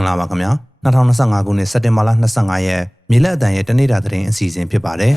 င်္ဂလာပါခင်ဗျာ2025ခုနှစ်စက်တင်ဘာလ25ရက်မြေလက်အတန်ရဲ့တနေ့တာသတင်းအစီအစဉ်ဖြစ်ပါတယ်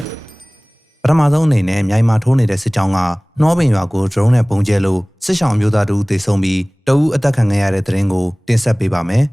ပထမဆုံးအနေနဲ့မြိုင်မာထိုးနေတဲ့စစ်ကြောင်းကနှောပင်ရွာကို drone နဲ့ပုံကျဲလို့စစ်ဆောင်မျိုးသားတို့တေဆုံးပြီးတအူးအသက်ခံခဲ့ရတဲ့သတင်းကိုတင်ဆက်ပေးပါမယ်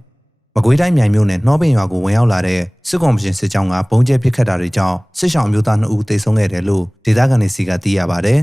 မကွေးတိုင်းမြိုင်မြို့နယ်နှောပင်ရွာကိုဝင်ရောက်လာတဲ့စစ်ကောင်ရှင်စစ်ကြောင်းကပုံကျဲပစ်ခတ်တာတွေကြောင့်စစ်ဆောင်မျိုးသား2ဦးတေဆုံးခဲ့တယ်လို့ဒေသခံတွေစီကသိရပါတယ်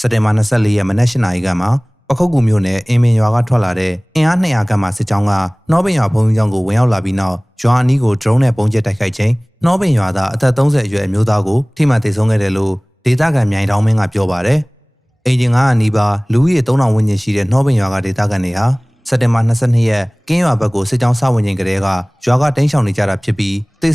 စက်တင်ဘာ24ရက်မနက်၈နာရီကမှ ပခုတ်ကူမြို့နယ်အင်းမင်ရွာကထွက်လာတဲ့အင်အား200ခန့်မှစစ်ကြောင်းကနှောပင်ရွာဘုံကျောင်းကိုဝင်ရောက်လာပြီးနောက်ရွာအနီးကို drone နဲ့ပုံကျဲတိုက်ခိုက်ချိန်နှောပင်ရွာသားအသက်30အရွယ်အမျိုးသားကိုထိမှန်သေဆုံးခဲ့တယ်လို့ဒေသခံမြိုင်တောင်မင်းကပြောပါတယ်။အင်ဂျင်ကအနီးပါလူဦးရေ3000ဝန်းကျင်ရှိတဲ့နှောပင်ရွာကဒေသခံတွေဟာစက်တင်ဘာ22ရက်ကင်းရွာဘက်ကိုစစ်ကြောင်းစဝင်ချိန်ကလေးကရွာကတင်းရှောင်နေကြတာဖြစ်ပြီးတေ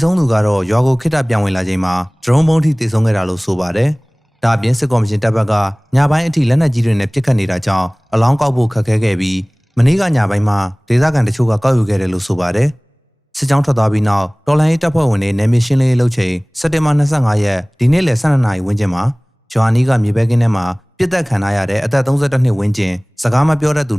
ဆုံးသူကတော့ရွာကိုခိတ္တပြောင်းဝင်လာချိန်မှာ drone ဘုံထိတေဆုံးခဲ့တာလို့ဆိုပါတယ်။ ဒါအပြင်စစ်ကော်မရှင်တပ်ဘက်ကညပိုင်းအထိလက်နက်ကြီးတွေနဲ့ပစ်ခတ်နေတာကြောင့်အလောင်းကောက်ဖို့ခက်ခဲခဲ့ပြီးမနေ့ကညပိုင်းမှာဒေသခံတချို့ကကောက်ယူခဲ့တယ်လို့ဆိုပါတယ်။စစ်ကြောင်းထွက်သွားပြီးနောက်တော်လိုင်းရေးတပ်ဖွဲ့ဝင်တွေနယ်မြေရှင်းလင်းရေးလုပ်ချိန်စက်တင်ဘာ25ရက်ဒီနေ့လယ်12နာရီဝန်းကျင်မှာဂျွာနီကမြေပဲကင်းထဲမှာပြစ်တက်ခံရတဲ့အသက်32နှစ်ဝန်းကျင်စကားမပြောတတ်သူ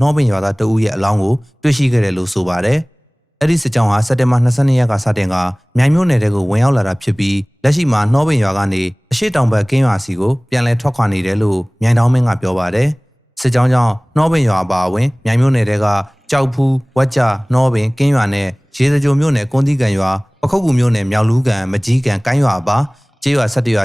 နှောပင်ရွာသားတဦးရဲ့အလောင်းကိုတွေ့ရှိခဲ့တယ်လို့ဆိုပါတယ်။အဲ့ဒီစစ်ကြောင်းဟာစက်တင်ဘာ22ရက်ကစတင်ကမြိုင်မြို့နယ်တဲကိုဝင်ရောက်လာတာဖြစ်ပြီးလက်ရှိမှာနှောပင်ရွာကနေ အရှိတောင်ဘက်ကင်းရွာစီကိုပြန်လည်ထွက်ခွာနေတယ်လို့မြိုင်တောင်မင်းကပြောပါတယ်။စစ်ကြောင်းကြောင့်နှောပင်ရွာအပါအဝင်မြိုင်မြို့နယ်တဲကကြောက်ဖူးဝက်ကြနှောပင်ကင်းရွာနဲ့ရေစကြိုမြို့နယ်ကွန်တီကန်ရွာပခုတ်ကူမြို့နယ်မြောက်လူးကန်မကြီးကန်ကိုင်းရွာအပါကျေးရွာ၁၁ရွာ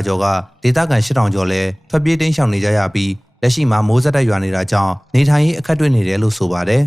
ကျော်ကဒေသခံ၈000ကျော်လဲထွက်ပြေးတိမ်းရှောင်နေကြရပြီးလက်ရှိမှာမိုးစက်တက်ရွာနေတာကြောင့်နေထိုင်ရေးအခက်တွေ့နေတယ်လို့ဆိုပါတယ်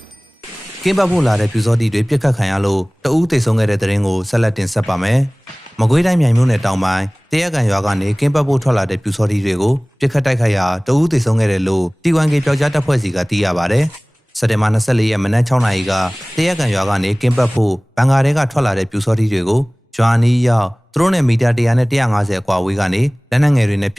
။ကင်းပတ်ဖို့လာတဲ့ပြူစောတိတွေပြစ်ခတ်ခံရလို့တအူးတိတ်ဆုံးခဲ့တဲ့တဲ့ရင်ကိုဆက်လက်တင်ဆက်ပါမယ်။မကွေးတိုင်းမြိုင်မြို့နယ်တောင်ပိုင်း တရက်ကန်ရွာကနေကင်းပတ်ဖို့ထွက်လာတဲ့ပြူစောတိတွေကိုပြစ်ခတ်တိုက်ခိုက်ရာတအူးတိတ်ဆုံးခဲ့တယ်လို့တီဝန်ကေပျောက်ကြားတပ်ဖွဲ့စီကသိရပါတယ်။စက်တင်ဘာ24ရက်မနက်6နာရီကတရက်ကန်ရွာကနေကင်းပတ်ဖို့ဘန်ကာတဲကထွက်လာတဲ့ပြူစောတိတွေကိုရွာနီးရောက်သူတို့နဲ့မီတာ100နဲ့150အကွာဝေးကနေလက်နက်ငယ်တွေနဲ့ပ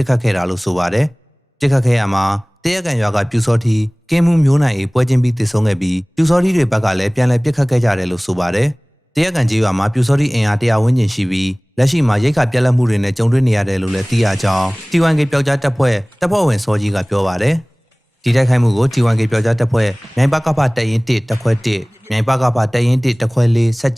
စ်ခတ်ခဲ့တာလို့ဆိုပါတယ်။ပစ်ခတ်ခဲ့ရမှာတရက်ကန်ရွာကပြူစောတီကင်းမှုမျိုးနိုင်အေးပွဲချင်းပြီးတည်ဆုံးခဲ့ပြီးပြူစောတီတွေဘက်ကလည်းပြန်လည်ပစ်ခတ်ခဲ့ကြတယ်လို့ဆိုပါတယ်။တရက်ကန်ကြီးရွာမှာပြူစောတီအင်အား100ဝန်းကျင်ရှိပြီး လက်ရှိမှာရိတ်ခါပြက်လက်မှုတွေနဲ့ကြုံတွေ့နေရတယ်လို့လည်းသိရကြောင်း T1K ပျောက်ကြားတပ်ဖွဲ့တပ်ဖွဲ့ဝင်စောကြီးကပြောပါတယ်။ဒီတိုက်ခိုက်မှုကို T1K ပျောက်ကြားတပ်ဖွဲ့မြိုင်ပကဖတရင်1တပ်ခွဲ1မြိုင်ပကဖတရင်1တပ်ခွဲ4ဆက်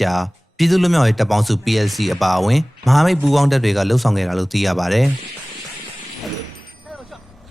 ကြာပြည်သူ့လူမျိုးရေးတပ်ပေါင်းစု PLC အပါအဝင်မဟာမိတ်ပူးပေါင်းတပ်တွေကလှုပ်ဆောင်ခဲ့တာလို့သိရပါတယ်။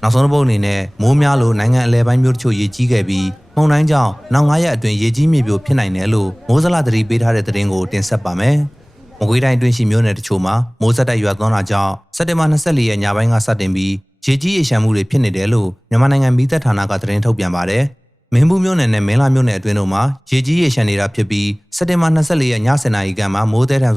နောက်ဆုံးတစ်ပုတ်အနေနဲ့မိုးများလို့နိုင်ငံအလဲပိုင်းမျိုးတချို့ရေကြီးခဲ့ပြီးမှုန်တိုင်းကြောင့်နောက်9ရက်အတွင်းရေကြီးမြေပြိုဖြစ်နိုင်တယ်လို့မိုးစလသတိပေးထားတဲ့သတင်းကိုတင်ဆက်ပါမယ်။ မကွေးတိုင်းအတွင်းရှိမြို့နယ်တချို့မှာမိုးဆက်တိုက်ရွာသွန်းတာကြောင့်စက်တင်ဘာ24ရက်ညပိုင်းကစတင်ပြီးရေကြီးရေရှမ်းမှုတွေဖြစ်နေတယ်လို့မြန်မာနိုင်ငံမီးတပ်ဌာနကသတင်းထုတ်ပြန်ပါတယ်။မင်းဘူးမြို့နယ်နဲ့မင်းလာမြို့နယ်အတွင်းတို့မှာရေကြီးရေရှမ်းနေတာဖြစ်ပြီးစက်တင်ဘာ24ရက်ည7:00နာရီခန့်မှာမိုးသည်ထန်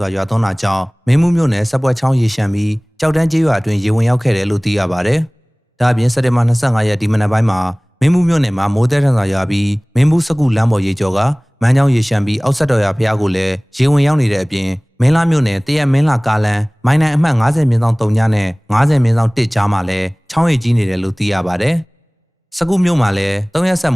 စွာရွာသွန်းတာကြောင့်မင်းဘူးမြို့နယ်စက်ပွဲချောင်းရေရှမ်းပြီးကြောက်တန်းကျေးရွာအတွင်းရေဝင်ရောက်ခဲ့တယ်လို့သိရပါတယ်။ဒါအပြင်စက်တင်ဘာ25ရက်ဒီမနက်ပိုင်းမှာမင်းဘူးမြို့နယ်မှာမိုးသည်ထန်စွာရွာပြီးမင်းဘူးစကုလမ်းပေါ်ရေကျော်က မန်းချောင်းရေရှမ်းပြီးအောက်ဆက်တော်ရွာဖျားကိုလည်းရေဝင်ရောက်နေတဲ့အပြင်မင်းလာမြို့နယ်တရက်မင်းလာကားလန်မိုင်းနိုင်အမှတ်90မြင်းဆောင်3ညနဲ့90မြင်းဆောင်1ကြားမှာလည်းချောင်းရည်ကြီးနေတယ်လို့သိရပါတယ်။စကုမြို့မှာလည်း၃ရက်ဆက်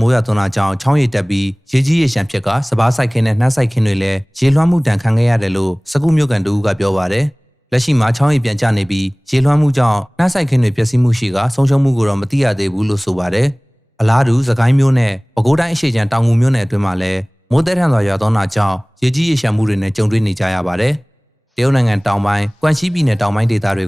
မိုးရွာသွန်းတာကြောင့်ချောင်းရည်တက်ပြီးရေကြီးရေရှမ်းဖြစ်ကစပားဆိုင်ခင်းနဲ့နှမ်းဆိုင်ခင်းတွေလည်းရေလွှမ်းမှုတန်ခံခဲ့ရတယ်လို့စကုမြို့ကန်တူကပြောပါတယ်။လက်ရှိမှာချောင်းရည်ပြန်ကျနေပြီးရေလွှမ်းမှုကြောင့်နှမ်းဆိုင်ခင်းတွေပျက်စီးမှုရှိကဆုံးရှုံးမှုကိုတော့မသိရသေးဘူးလို့ဆိုပါတယ်။အလားတူသခိုင်းမြို့နဲ့ပဲခူးတိုင်းအရှိချံတောင်ငူမြို့နယ်အတွင်းမှာလည်း မိုးတဲထန်စွာရွာသွန်းတာကြောင့်ရေကြီးရေရှမ်းမှုတွေနဲ့ကြုံတွေ့နေကြရပါတယ်။တရုတ်နိုင်ငံတောင်ပိုင်းကွမ်ချီပြည်နယ်တောင်ပိုင်းဒေသတွေ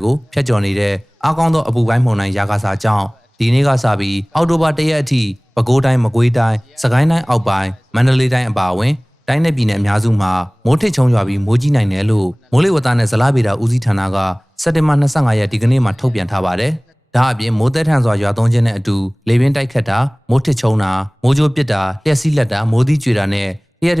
ကိုဖျက်ကျော်နေတဲ့အားကောင်းသောအပူပိုင်းမုန်တိုင်းရာဂါစာကြောင့်ဒီနေ့ကစပြီးအောက်တိုဘာ၁ရက်အထိပဲခူးတိုင်းမကွေးတိုင်းစကိုင်းတိုင်းအောက်ပိုင်းမန္တလေးတိုင်းအပါအဝင်တိုင်းနယ်ပြည်နယ်အများစုမှာမိုးထစ်ချုံရွာပြီးမိုးကြီးနိုင်တယ်လို့မိုးလေဝသနဲ့ဇလဗေဒဦးစီးဌာနကစက်တင်ဘာ25ရက်ဒီကနေ့မှထုတ်ပြန်ထားပါတယ်။ ဒါအပြင်မိုးသက်ထန်စွာရွာသွန်းခြင်းနဲ့အတူလေပင်တိုက်ခတ်တာမိုးထစ်ချုံတာမိုးကြိုးပစ်တာလျှက်စီးလက်တာမိုးသီးကြွေတာနဲ့လျှက်တ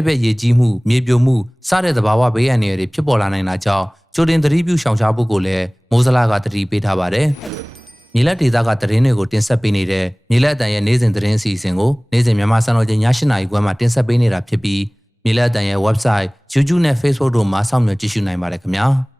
စ်ပက်ရေကြီးမှုမြေပြိုမှုစတဲ့သဘာဝဘေးအန္တရာယ်တွေဖြစ်ပေါ်လာနိုင်တာကြောင့်ကြိုတင်သတိပြုရှောင်ရှားဖို့ကိုလည်းမိုးစလာကသတိပေးထားပါတယ်။မြေလက်ဒေသကသတင်းတွေကိုတင်ဆက်ပေးနေတဲ့မြေလက်အတန်ရဲ့နေ့စဉ်သတင်းအစီအစဉ်ကိုနေ့စဉ်မြန်မာစံတော်ချိန်ည8:00နာရီခွဲမှာတင်ဆက်ပေးနေတာဖြစ်ပြီးမြေလက်အတန်ရဲ့ website, YouTube နဲ့ Facebook တို့မှာစောင့်မျှော်ကြည့်ရှုနိုင်ပါတယ်ခင်ဗျာ။